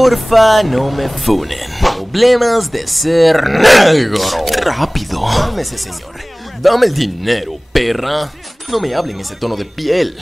Porfa, no me funen. Problemas de ser negro. Rápido. Cálmese, señor. Dame el dinero, perra. No me hable en ese tono de piel.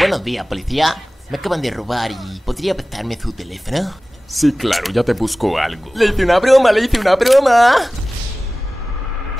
Buenos días, policía. Me acaban de robar y ¿podría prestarme su teléfono? Sí, claro, ya te busco algo. Le hice una broma, le hice una broma.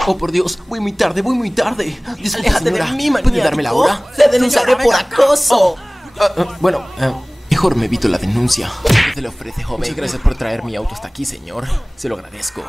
Oh, por Dios, voy muy tarde, voy muy tarde. Disculpe, Aléjate de señora. mí, ¿Puede darme la hora? Te denunciaré por acoso. Ah, ah, bueno, ah, mejor me evito la denuncia. ¿Qué se le ofrece, joven? Muchas gracias por traer mi auto hasta aquí, señor. Se lo agradezco.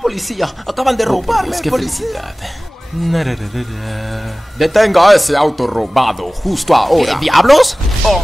Policía, acaban de Oh, robarme, Dios, qué policía. felicidad. Detenga ese auto robado justo ¿Qué ahora. diablos? Oh,